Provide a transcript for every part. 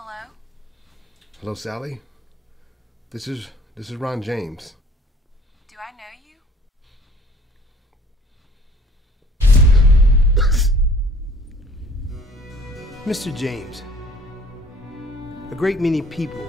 Hello? Hello, Sally. This is this is Ron James. Do I know you? Mr. James, a great many people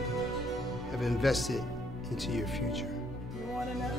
have invested into your future. You want to know?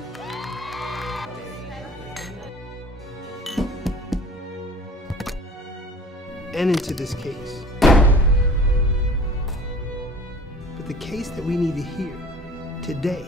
And into this case. The case that we need to hear today.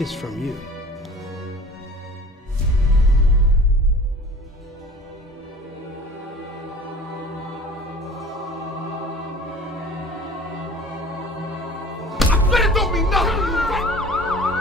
Is from you.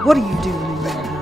What are you doing in that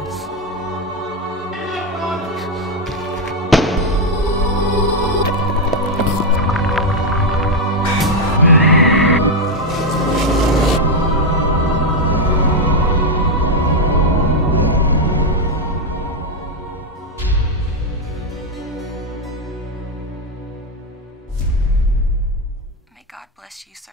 bless you, sir.